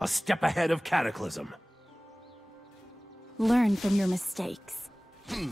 A step ahead of Cataclysm. Learn from your mistakes. Hmm.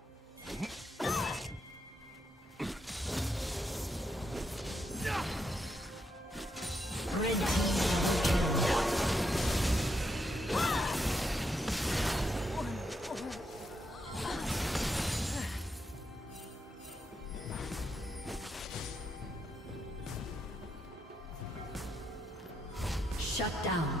Shut down.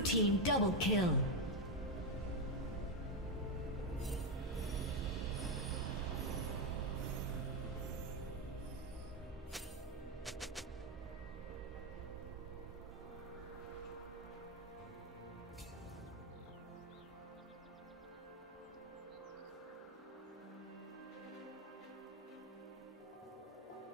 Team double kill.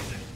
around it.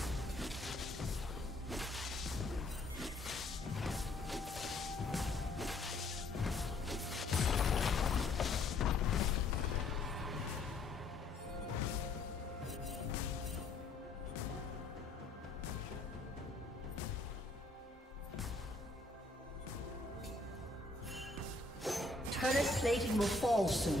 Turret plating will fall soon.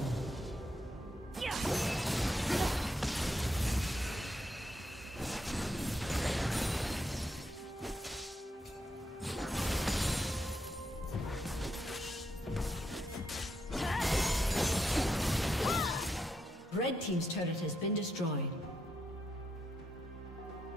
Red Team's turret has been destroyed.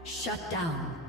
Shut down.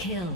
Kill.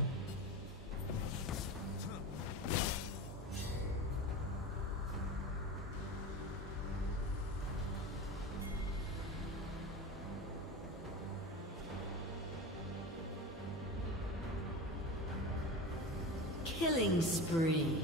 Killing spree.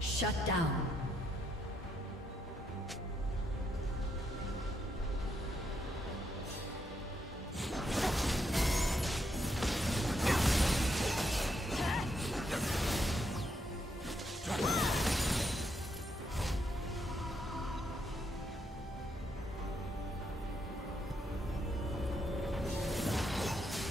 Shut down.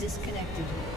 Disconnected.